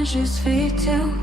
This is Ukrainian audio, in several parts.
межі світів,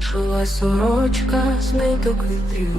шила сорочка з ниток вітрів,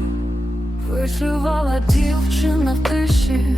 вишивала дівчина в тиші,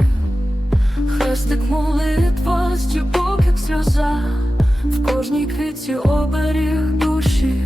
хрестик молитва, стюбок, як сльоза, в кожній квітці оберіг душі,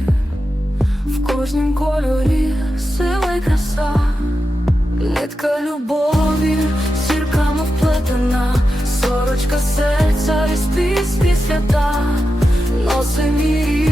в кожнім кольорі сила й краса. Нитка любові, зірками вплетена, сорочка серця і співські свята, носи мій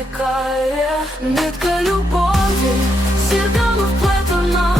зникає, нитка любові, сірками вплетена,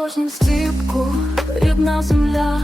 кожнім стіпку рідна земля,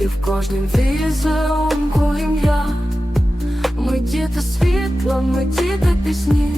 і в кожнім візерунку ім'я. Ми діти світла, ми діти пісні,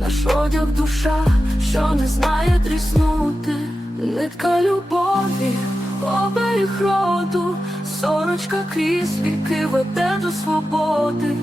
наш одяг душа, що не знає тріснути, нитка любові, оберіг роду, сорочка крізь віки веде до свободи,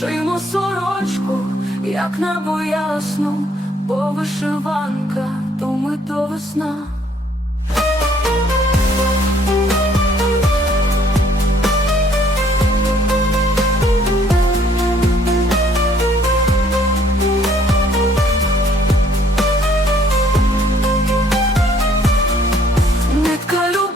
шиємо сорочку, як небо ясну, бо вишиванка, то ми до весна.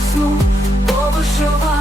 Шимо сорочку,